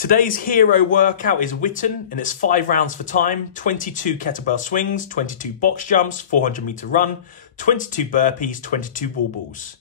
Today's hero workout is Whitten, and it's five rounds for time 22 kettlebell swings, 22 box jumps, 400 meter run, 22 burpees, 22 wall balls.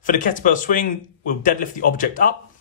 For the kettlebell swing, we'll deadlift the object up.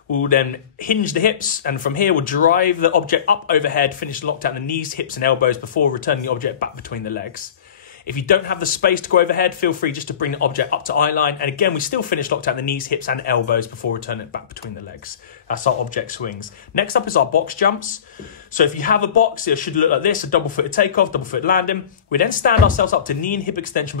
We'll then hinge the hips, and from here, we'll drive the object up overhead, finish locked down the knees, hips, and elbows before returning the object back between the legs. If you don't have the space to go overhead, feel free just to bring the object up to eye line. And again, we still finish locked out the knees, hips, and elbows before returning it back between the legs. That's our object swings. Next up is our box jumps. So if you have a box, it should look like this, a double footed takeoff, double footed landing. We then stand ourselves up to knee and hip extension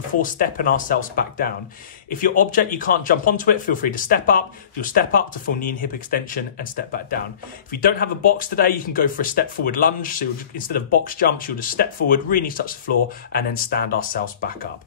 before stepping ourselves back down. If your object, you can't jump onto it, feel free to step up. You'll step up to full knee and hip extension and step back down. If you don't have a box today, you can go for a step forward lunge. So instead of box jumps, you'll just step forward, really touch the floor, and then stand ourselves back up.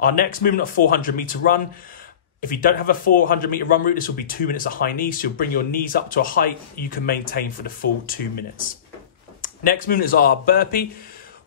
Our next movement, a 400 meter run. If you don't have a 400 meter run route, this will be two minutes of high knees. So you'll bring your knees up to a height you can maintain for the full two minutes. Next movement is our burpee.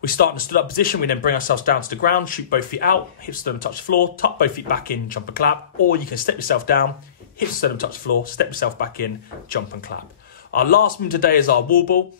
We start in a stood up position. We then bring ourselves down to the ground, shoot both feet out, hips sternum touch the floor, tuck both feet back in, jump and clap. Or you can step yourself down, hips sternum touch the floor, step yourself back in, jump and clap. Our last movement today is our wall ball.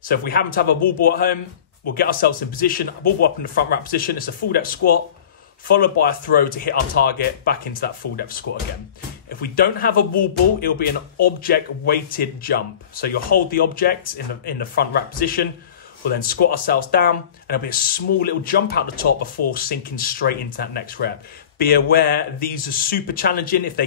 So if we happen to have a wall ball at home, we'll get ourselves in position, ball up in the front rack position. It's a full depth squat followed by a throw to hit our target back into that full depth squat again. If we don't have a wall ball, it'll be an object weighted jump. So you'll hold the object in the, in the front rack position. We'll then squat ourselves down, and it'll be a small little jump out the top before sinking straight into that next rep. Be aware these are super challenging. If they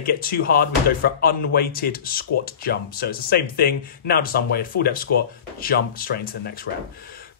get too hard, we go for unweighted squat jump. So it's the same thing, now just unweighted, full depth squat, jump straight into the next rep.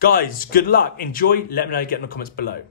Guys, good luck, enjoy. Let me know, get in the comments below.